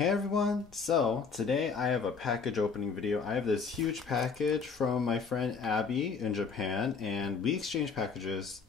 Hey everyone! So, today I have a package opening video. I have this huge package from my friend Abby in Japan, and we exchanged packages.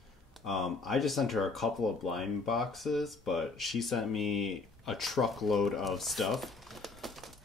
Um, I just sent her a couple of blind boxes, but she sent me a truckload of stuff.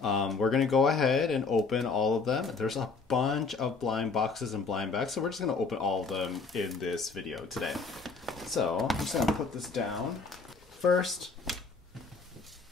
Um, we're gonna go ahead and open all of them. There's a bunch of blind boxes and blind bags, so we're just gonna open all of them in this video today. So, I'm just gonna put this down. First,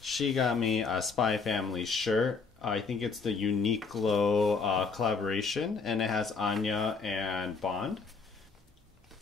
she got me a Spy Family shirt. I think it's the Uniqlo uh, collaboration, and it has Anya and Bond.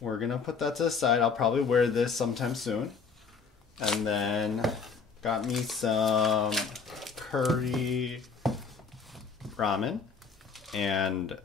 We're gonna put that to the side. I'll probably wear this sometime soon. And then got me some curry ramen. And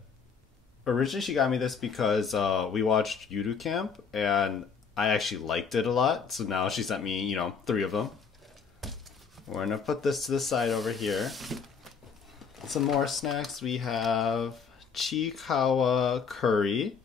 originally she got me this because uh, we watched Yuru Camp, and I actually liked it a lot. So now she sent me, you know, three of them. We're gonna put this to the side over here. Some more snacks. We have Chiikawa curry.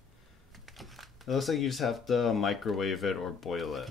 It looks like you just have to microwave it or boil it.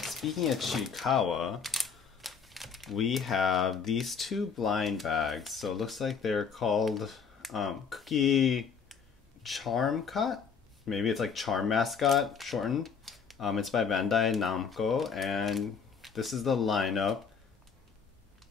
Speaking of Chiikawa, we have these two blind bags. So it looks like they're called um, Cookie Charmcot. Maybe it's like Charm Mascot shortened. Um, it's by Bandai Namco and this is the lineup.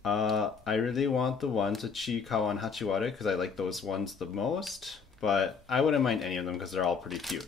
Uh, I really want the ones with Chiikawa and Hachiwara because I like those ones the most, but I wouldn't mind any of them because they're all pretty cute.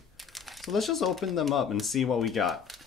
So let's just open them up and see what we got.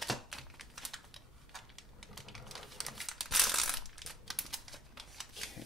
Okay.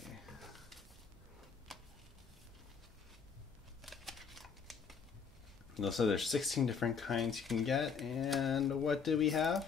So there's 16 different kinds you can get, and what do we have?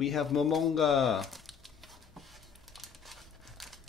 We have Momonga.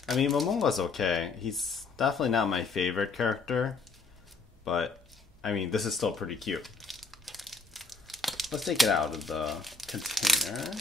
I mean, Momonga's okay. He's definitely not my favorite character, but I mean, this is still pretty cute. Let's take it out of the container.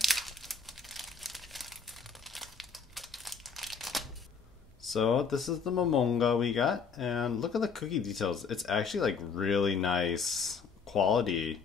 So this is the Momonga we got, and look at the cookie details. It's actually like really nice quality.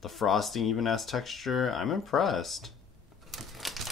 The frosting even has texture. I'm impressed.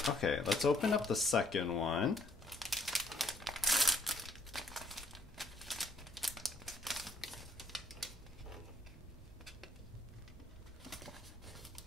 Okay, let's open up the second one.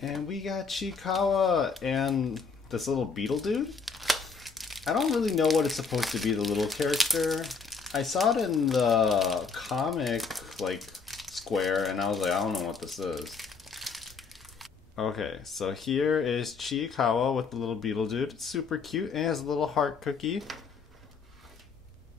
And we got Chiikawa and this little beetle dude. I don't really know what it's supposed to be, the little character. I saw it in the comic, like, square, and I was like, I don't know what this is. Okay, so here is Chiikawa with the little beetle dude. It's super cute and has a little heart cookie.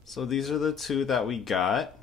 So these are the two that we got.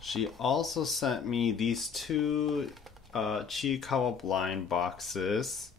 She also sent me these two uh, Chiikawa blind boxes.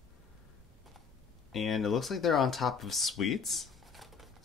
And it looks like they're on top of sweets.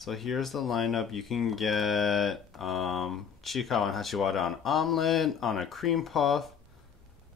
So here's the lineup. You can get um, Chiikawa and Hachiwara on omelet, on a cream puff.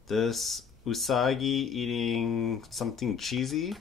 This Usagi eating something cheesy.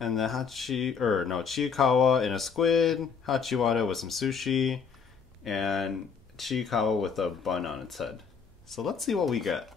And the Hachi, or no, Chiikawa in a squid, Hachiwara with some sushi, and Chiikawa with a bun on its head. So let's see what we get.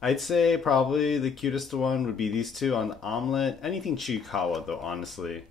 I'd say probably the cutest one would be these two on the omelet. Anything Chiikawa though, honestly.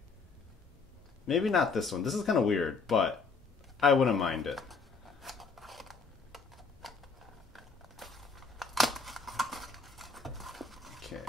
Maybe not this one. This is kind of weird, but I wouldn't mind it. Okay.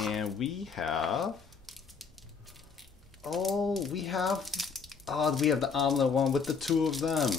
And we have... Oh, we have... Oh, we have the omelet one with the two of them.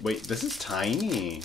Wait, this is tiny.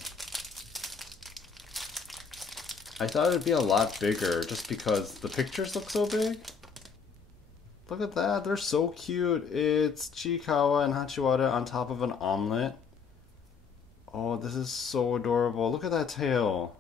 I thought it'd be a lot bigger just because the pictures look so big. Look at that, they're so cute. It's Chiikawa and Hachiwara on top of an omelet. Oh, this is so adorable. Look at that tail.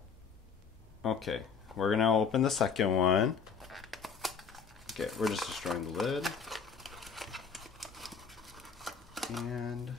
Okay, we're gonna open the second one. Okay, we're just destroying the lid. And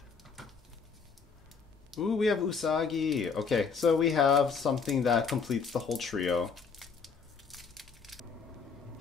Ooh, we have Usagi. Okay, so we have something that completes the whole trio.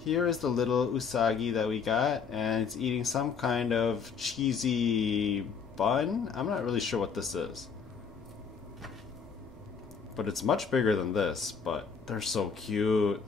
Here is the little Usagi that we got, and it's eating some kind of cheesy bun. I'm not really sure what this is. But it's much bigger than this, but they're so cute.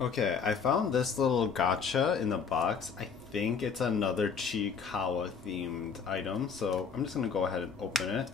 Okay, I found this little gacha in the box. I think it's another Chiikawa themed item, so I'm just gonna go ahead and open it.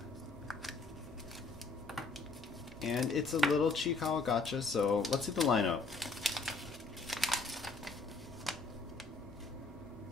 And it's a little Chiikawa gotcha, so let's see the lineup.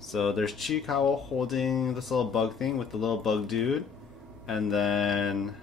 So there's Chiikawa holding this little bug thing with the little bug dude, and then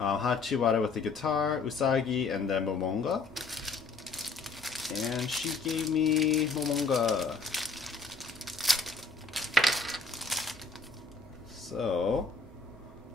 uh, Hachiwara with the guitar, Usagi, and then Momonga. And she gave me Momonga. So,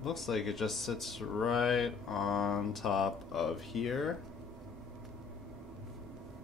looks like it just sits right on top of here.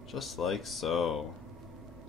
Just like so.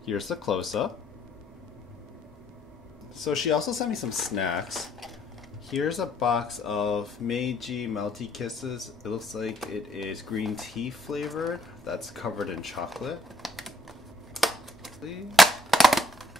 Here's the close-up. So she also sent me some snacks. Here's a box of Meiji Melty Kisses. It looks like it is green tea flavored. That's covered in chocolate.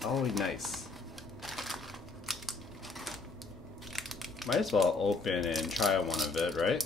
Oh, nice. Might as well open and try one of it, right?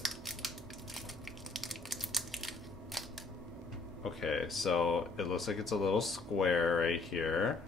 Okay, so it looks like it's a little square right here.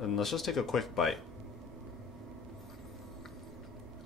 And let's just take a quick bite.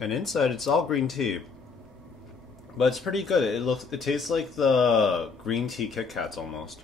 And inside it's all green tea. But it's pretty good. It looks it tastes like the green tea Kit Kats almost.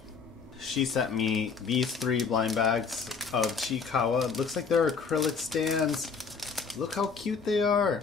She sent me these three blind bags of Chiikawa. It looks like they're acrylic stands. Look how cute they are.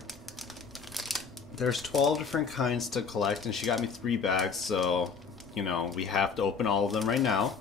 There's 12 different kinds to collect and she got me three bags, so you know, we have to open all of them right now.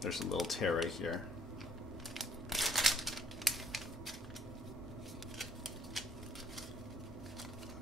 There's a little tear right here.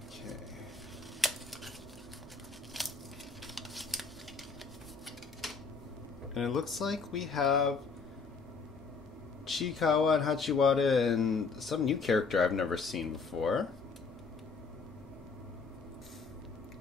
Okay. And it looks like we have Chiikawa and Hachiwara and some new character I've never seen before.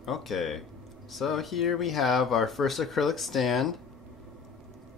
Okay, so here we have our first acrylic stand.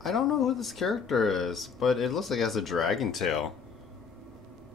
I don't know who this character is, but it looks like it has a dragon tail.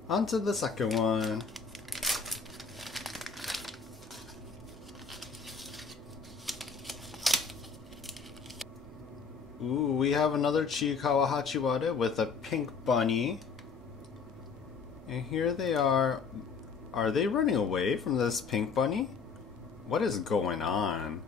On to the second one. Ooh, we have another Chiikawa Hachiwara with a pink bunny. And here they are. Are they running away from this pink bunny? What is going on?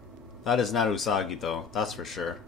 That is not Usagi though, that's for sure.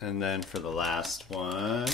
And then for the last one.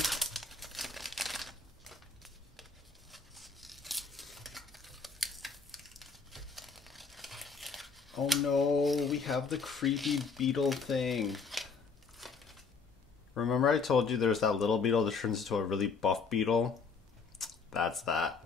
Oh no, we have the creepy beetle thing. Remember I told you there's that little beetle that turns into a really buff beetle? That's that.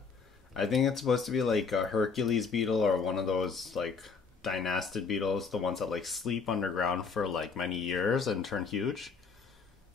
I think it's supposed to be like a Hercules beetle or one of those like dynastid beetles, the ones that like sleep underground for like many years and turn huge.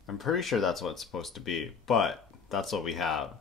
I'm pretty sure that's what it's supposed to be, but that's what we have.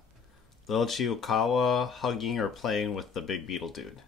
Little Chiikawa hugging or playing with the big beetle dude.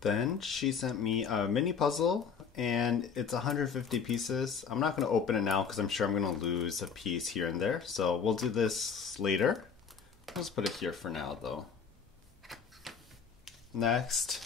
Then she sent me a mini puzzle and it's 150 pieces. I'm not going to open it now because I'm sure I'm going to lose a piece here and there. So we'll do this later. Let's put it here for now though. Next,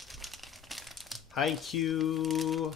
Haikyuu.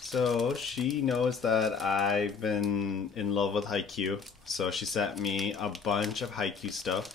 So she knows that I've been in love with Haikyuu. So she sent me a bunch of Haikyuu stuff.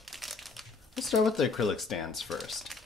Let's start with the acrylic stands first.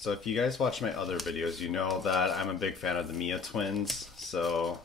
So if you guys watch my other videos, you know that I'm a big fan of the Miya twins. So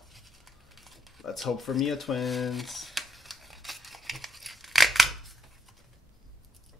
let's hope for Miya twins.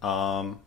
Um,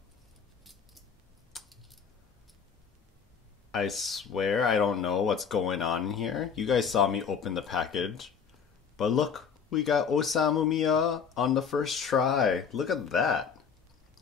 I swear I don't know what's going on here. You guys saw me open the package. But look, we got Osamu Miya on the first try. Look at that.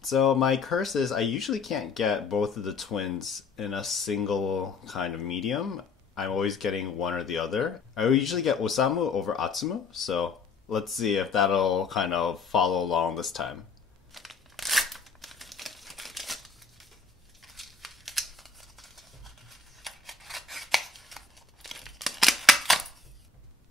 So my curse is I usually can't get both of the twins in a single kind of medium. I'm always getting one or the other. I usually get Osamu over Atsumu, so let's see if that'll kind of follow along this time.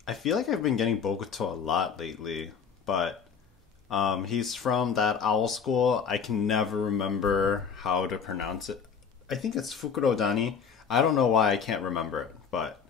I feel like I've been getting Bokuto a lot lately, but um, he's from that owl school. I can never remember how to pronounce it. I think it's Fukurodani. I don't know why I can't remember it, but.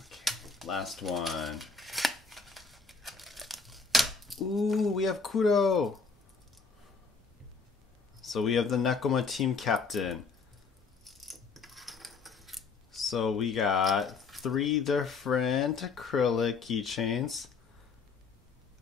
Okay, last one. Ooh, we have Kuroo. So we have the Nekoma team captain. So we got three different acrylic keychains.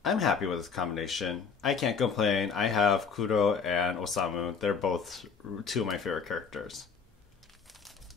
I'm happy with this combination. I can't complain. I have Kuroo and Osamu. They're both two of my favorite characters.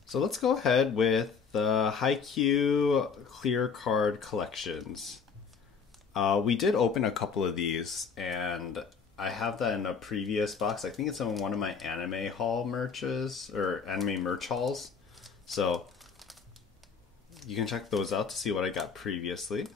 So let's go ahead with the Haikyuu clear card collections. Uh, we did open a couple of these, and I have that in a previous box. I think it's in one of my anime hall merches or anime merch hauls. So you can check those out to see what I got previously.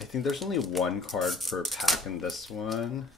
I think there's only one card per pack in this one.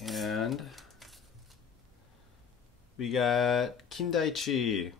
And we got Kindaichi.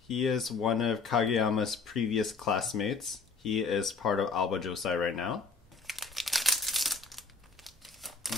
He is one of Kageyama's previous classmates. He is part of Aoba Josai right now.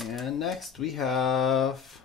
And next we have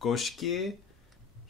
Goshiki.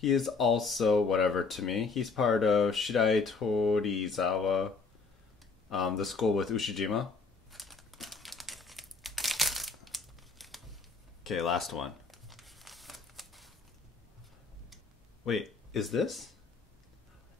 He is also whatever to me. He's part of Shiratorizawa, um, the school with Ushijima. Okay, last one. Wait, is this?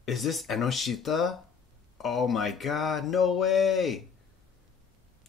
Is this Ennoshita? Oh my god, no way!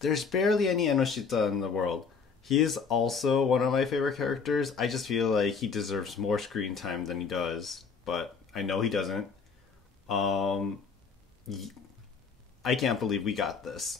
There's barely any Ennoshita in the world. He is also one of my favorite characters. I just feel like he deserves more screen time than he does, but I know he doesn't. Um, I can't believe we got this.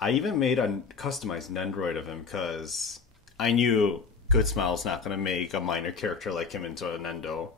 I even made a customized Nendoroid of him because I knew Good Smile's not going to make a minor character like him into a Nendo.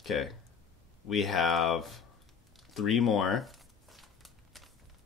Okay, we have three more.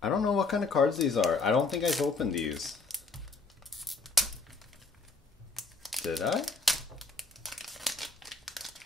I don't know what kind of cards these are. I don't think I've opened these. Did I?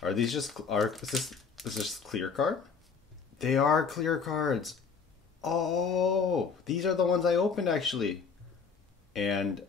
Are these just are is this is this clear card? They are clear cards. Oh, these are the ones I opened actually. And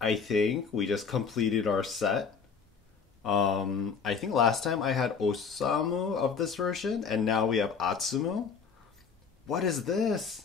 I think we just completed our set. Um, I think last time I had Osamu of this version, and now we have Atsumu. What is this?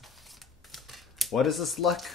What is this luck?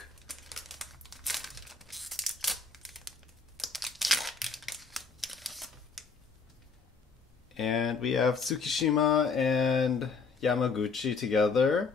And we have Tsukishima and Yamaguchi together.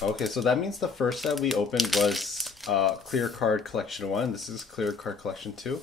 Okay, so that means the first set we opened was uh, Clear Card Collection 1. This is Clear Card Collection 2.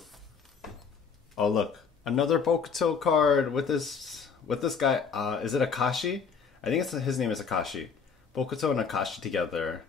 Oh, look. Another Bokuto card with this with this guy. Uh, is it Akaashi? I think it's his name is Akaashi. Bokuto and Akaashi together.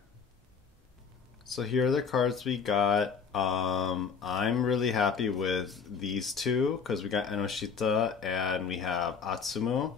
So here are the cards we got. Um, I'm really happy with these two because we got Ennoshita and we have Atsumu.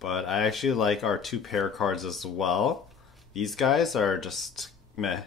But I actually like our two pair cards as well. These guys are just meh.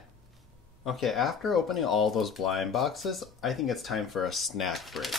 Okay, after opening all those blind boxes, I think it's time for a snack break.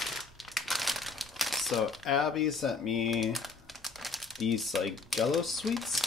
So Abby sent me these like jello sweets.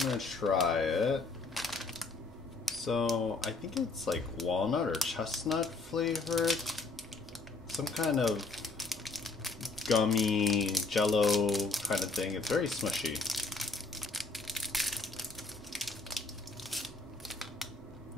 I'm gonna try it. So I think it's like walnut or chestnut flavored. Some kind of gummy jello kind of thing. It's very smushy.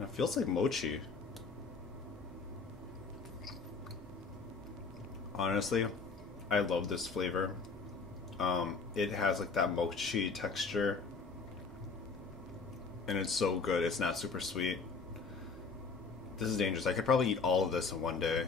It feels like mochi. Honestly, I love this flavor. Um, it has like that mochi texture and it's so good. It's not super sweet. This is dangerous. I could probably eat all of this in one day.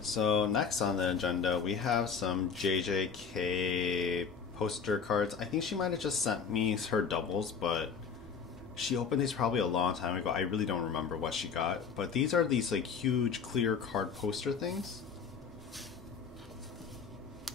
So next on the agenda, we have some JJK poster cards. I think she might have just sent me her doubles, but she opened these probably a long time ago. I really don't remember what she got, but these are these like huge clear card poster things.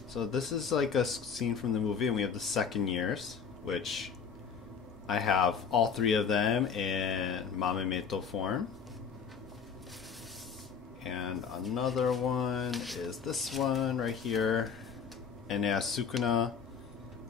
So this is like a scene from the movie, and we have the second years, which I have all three of them in Mamemate form. And another one is this one right here. And it has Sukuna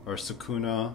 or Sukuna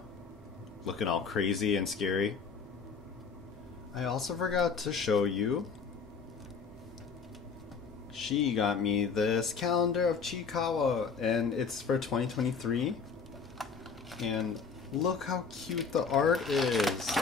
looking all crazy and scary. I also forgot to show you. She got me this calendar of Chiikawa and it's for 2023. And look how cute the art is.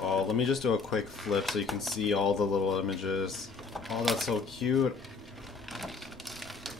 Oh, let me just do a quick flip so you can see all the little images. Oh, that's so cute.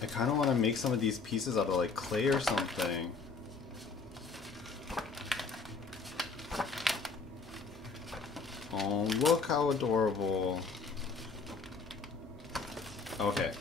I kind of want to make some of these pieces out of like clay or something. Oh, look how adorable. Okay,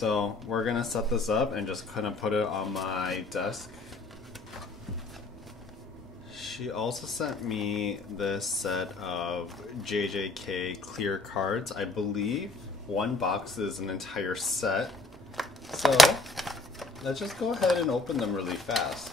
so we're gonna set this up and just kind of put it on my desk. She also sent me this set of JJK clear cards. I believe one box is an entire set. So let's just go ahead and open them really fast.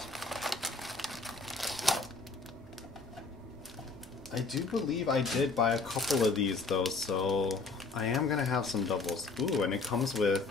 I do believe I did buy a couple of these though, so I am gonna have some doubles. Ooh, and it comes with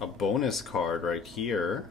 a bonus card right here.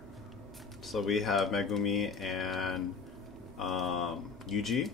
So we have Megumi and um, Yuji.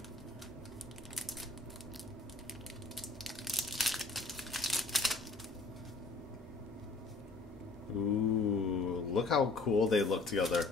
Ooh, look how cool they look together.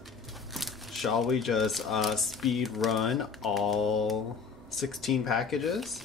Shall we just uh, speed run all 16 packages?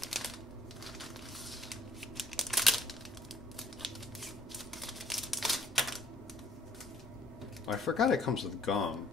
Forgot it comes with gum,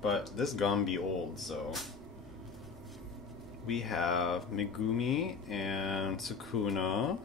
but this gum be old, so. We have Megumi and Sukuna.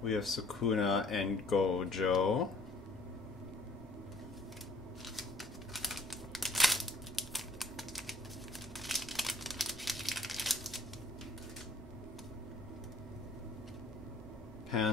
We have Sukuna and Gojo.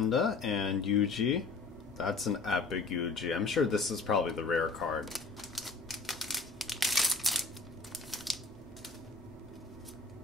And Yuji. That's an epic Yuji. I'm sure this is probably the rare card.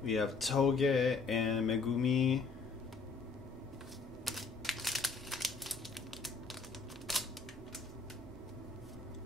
We have Toge and Megumi.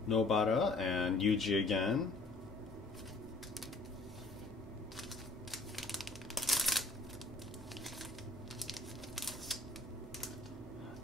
Nobara and Yuji again.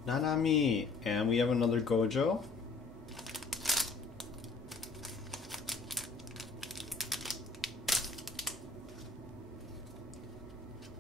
Nanami, and we have another Gojo.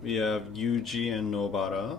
We have Yuji and Nobara.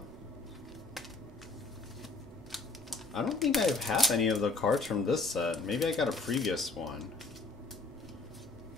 I don't think I have any of the cards from this set. Maybe I got a previous one.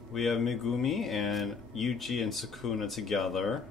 We have Megumi and Yuji and Sukuna together.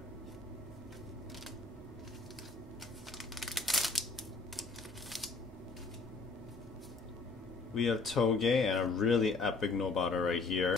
We have Toge and a really epic Nobara right here.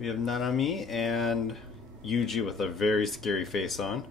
We have Nanami and Yuji with a very scary face on.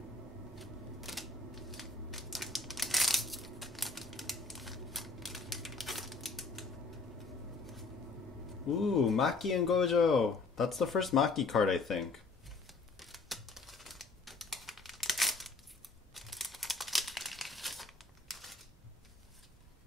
Ooh, Maki and Gojo. That's the first Maki card, I think.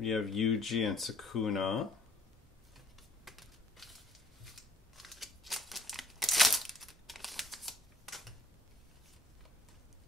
We have Yuji and Sukuna.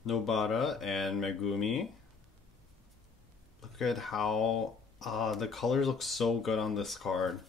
Nobara and Megumi. Look at how uh, the colors look so good on this card.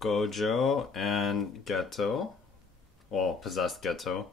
Gojo and Geto. Well, possessed Geto.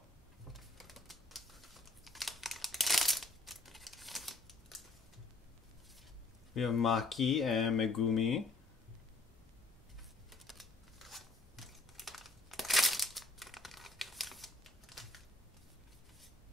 We have Maki and Megumi.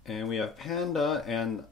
And we have Panda and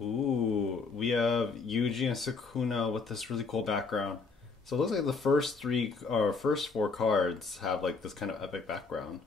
ooh, we have Yuji and Sukuna with this really cool background. So it looks like the first three or first four cards have like this kind of epic background.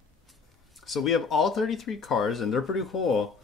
So we have all 33 cards and they're pretty cool.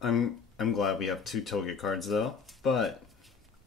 I'm I'm glad we have two Toge cards though, but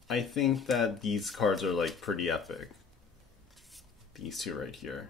I think that these cards are like pretty epic. These two right here.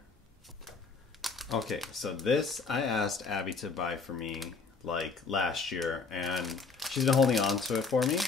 Okay, so this I asked Abby to buy for me like last year, and she's been holding on to it for me.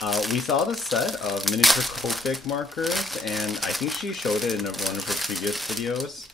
Uh, we saw the set of miniature Copic markers, and I think she showed it in one of her previous videos.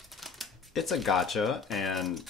It's a gotcha and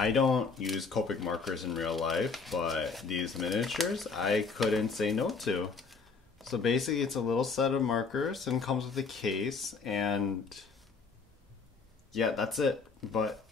I don't use Copic markers in real life, but these miniatures I couldn't say no to. So basically it's a little set of markers and comes with a case and yeah, that's it. But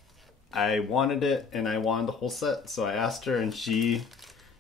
I wanted it and I wanted the whole set, so I asked her and she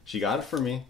she got it for me.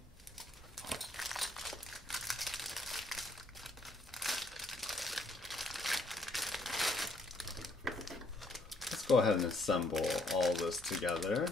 Go ahead and assemble all this together.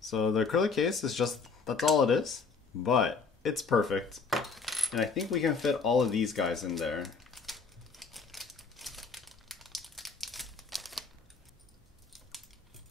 So the acrylic case is just, that's all it is, but it's perfect. And I think we can fit all of these guys in there.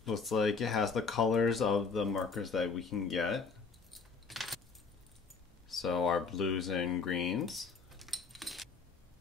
Looks like it has the colors of the markers that we can get. So our blues and greens.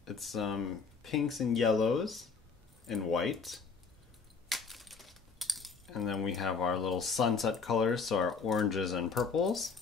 It's um, pinks and yellows and white. And then we have our little sunset colors, so our oranges and purples.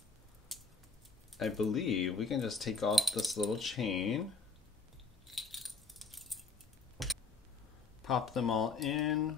I believe we can just take off this little chain. Pop them all in.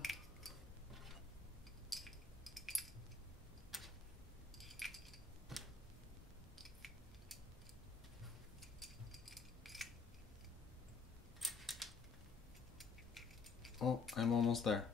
Oh, I'm almost there.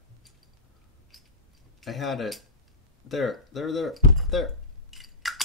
I had it. There, there, there, there.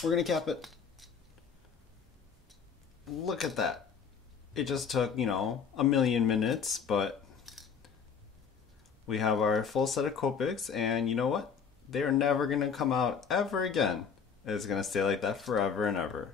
We're gonna cap it. Look at that. It just took, you know, a million minutes, but we have our full set of Copics, and you know what? They're never gonna come out ever again. It's gonna stay like that forever and ever.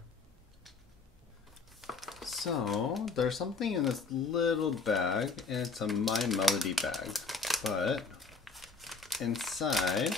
So, there's something in this little bag, and it's a My Melody bag. But, inside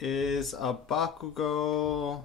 is a Bakugo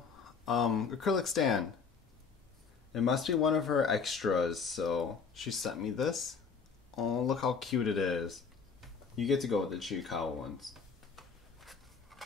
um, acrylic stand. It must be one of her extras, so she sent me this. Oh, look how cute it is. You get to go with the Chiikawa ones.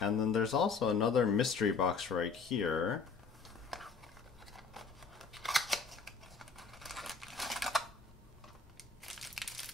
And then there's also another mystery box right here.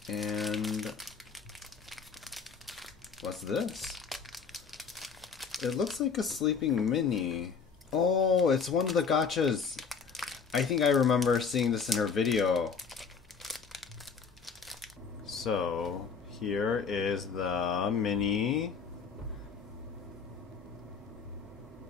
And what's this? It looks like a sleeping mini. Oh, it's one of the gotchas. I think I remember seeing this in her video. So, here is the mini.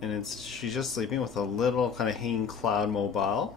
And it's she's just sleeping with a little kind of hanging cloud mobile. Oh,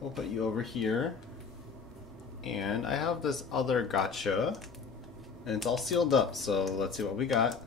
we'll put you over here. And I have this other gotcha. And it's all sealed up, so let's see what we got.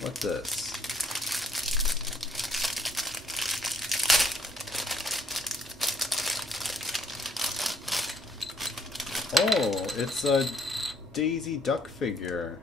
What's this? Oh, it's a Daisy Duck figure.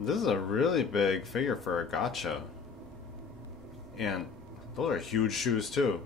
This is a really big figure for a gotcha. And those are huge shoes too.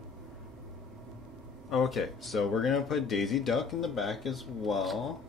Okay, so we're gonna put Daisy Duck in the back as well.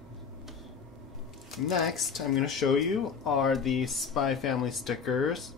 Next, I'm gonna show you are the Spy Family stickers.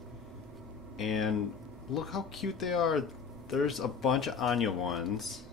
And look how cute they are. There's a bunch of Anya ones.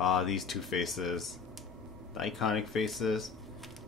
Ah, these two faces. The iconic faces.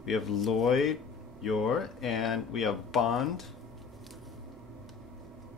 We have Lloyd, Yor, and we have Bond.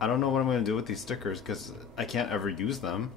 I don't know what I'm going to do with these stickers because I can't ever use them.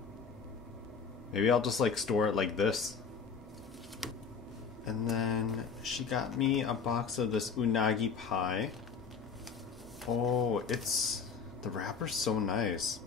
Maybe I'll just like store it like this. And then she got me a box of this unagi pie. Oh, it's... the wrapper's so nice.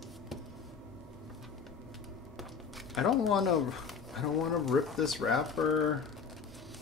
I don't want to. I don't want to rip this wrapper.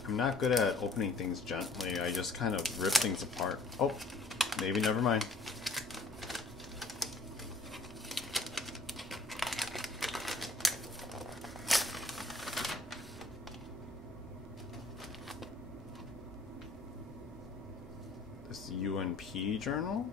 I'm not good at opening things gently. I just kind of rip things apart. Oh, maybe never mind. This UNP journal?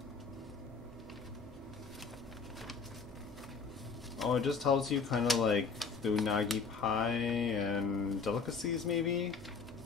Oh, it just tells you kind of like the unagi pie and delicacies maybe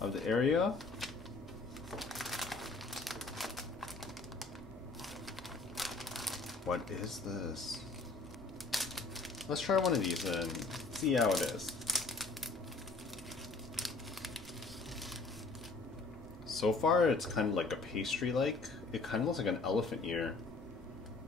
of the area. What is this? Let's try one of these and see how it is. So far it's kind of like a pastry like. It kind of looks like an elephant ear.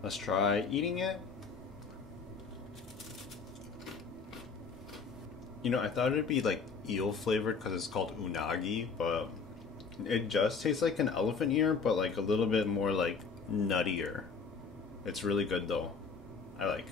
Let's try eating it. You know, I thought it'd be like eel flavored because it's called unagi, but it just tastes like an elephant ear, but like a little bit more like nuttier. It's really good though. I like.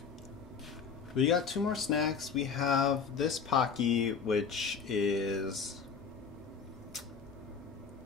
We got two more snacks. We have this Pocky, which is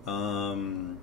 um,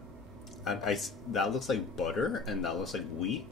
I, I that looks like butter and that looks like wheat.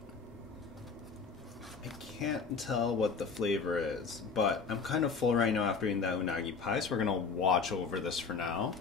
Can't tell what the flavor is, but I'm kind of full right now after eating that unagi pie, so we're gonna watch over this for now.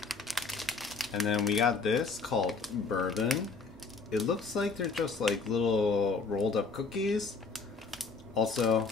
And then we got this called bourbon. It looks like they're just like little rolled up cookies. Also,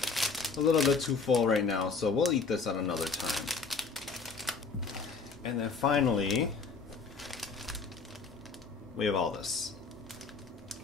a little bit too full right now, so we'll eat this at another time. And then finally, we have all this.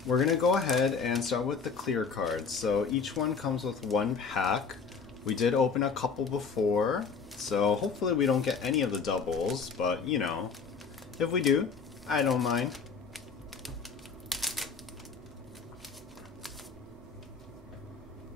We're gonna go ahead and start with the clear cards. So each one comes with one pack. We did open a couple before, so hopefully we don't get any of the doubles, but you know, if we do, I don't mind.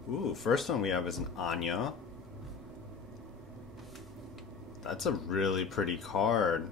Ooh, first one we have is an Anya. That's a really pretty card.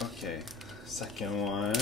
Okay, second one.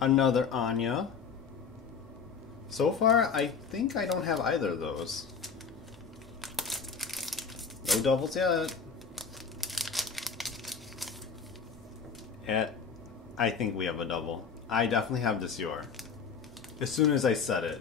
Another Anya. So far, I think I don't have either of those. No doubles yet. Yet, I think we have a double. I definitely have this Yor. As soon as I said it.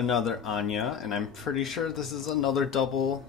Another Anya, and I'm pretty sure this is another double.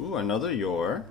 Ooh, another Yor.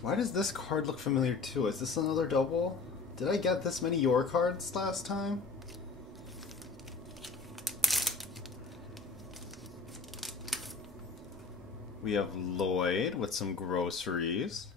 Why does this card look familiar too? Is this another double? Did I get this many Yor cards last time? We have Lloyd with some groceries.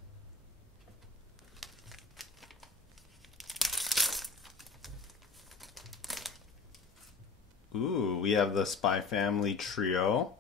Ooh, we have the Spy Family Trio.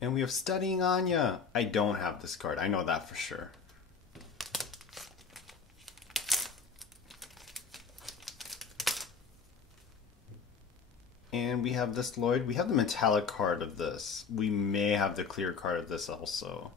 And we have Studying Anya. I don't have this card. I know that for sure. And we have this Lloyd. We have the metallic card of this. We may have the clear card of this also.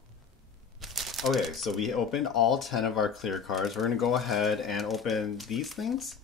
Okay, so we opened all 10 of our clear cards. We're going to go ahead and open these things.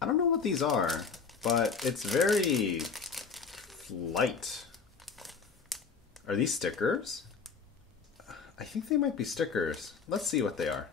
I don't know what these are, but it's very light. Are these stickers? I think they might be stickers. Let's see what they are.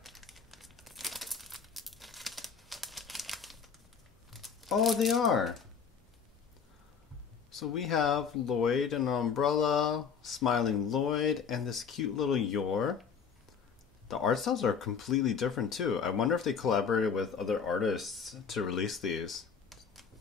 Oh, they are. So we have Lloyd, an umbrella, Smiling Lloyd, and this cute little Yor. The art styles are completely different too. I wonder if they collaborated with other artists to release these.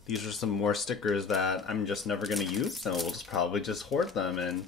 These are some more stickers that I'm just never going to use, so we'll just probably just hoard them and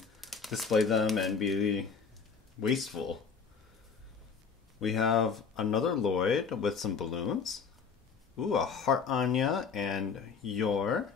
display them and be wasteful. We have another Lloyd with some balloons. Ooh, a Heart Anya and Yor.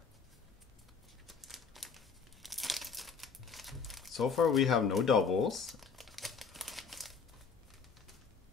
So far we have no doubles.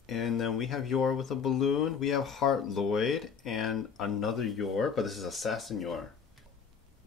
And then we have Yor with a balloon. We have Heart Lloyd and another Yor, but this is Assassin Yor.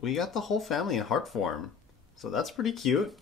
We got the whole family in heart form. So that's pretty cute.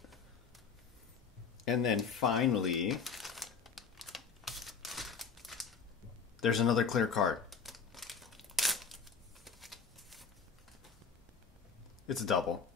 And then finally, there's another clear card. It's a double.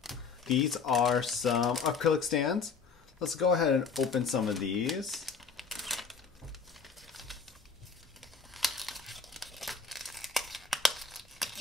These are some acrylic stands. Let's go ahead and open some of these.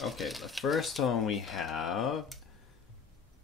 Okay, the first one we have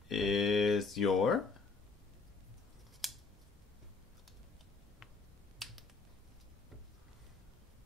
is Yor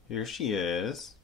Here she is.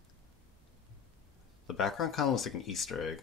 The background kind of looks like an Easter egg.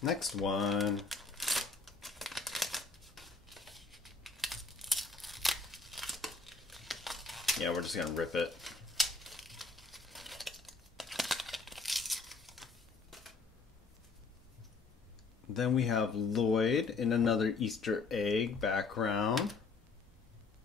Next one. Yeah, we're just gonna rip it. Then we have Loid in another Easter egg background.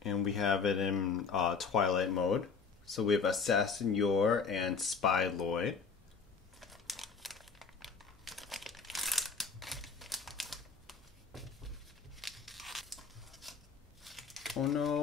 And we have it in uh, Twilight mode. So we have Assassin Yor and Spy Loid. Oh no,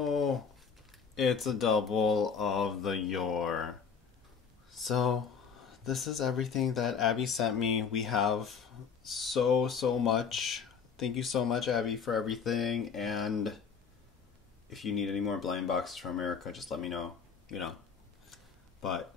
it's a double of the Yor. So, this is everything that Abby sent me. We have so, so much. Thank you so much, Abby, for everything. And if you need any more blind boxes from America, just let me know, you know. But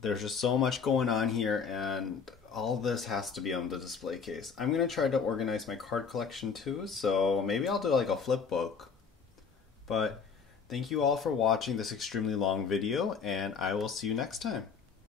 there's just so much going on here, and all this has to be on the display case. I'm gonna try to organize my card collection too, so maybe I'll do like a flip book. But thank you all for watching this extremely long video, and I will see you next time.